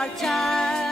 our time.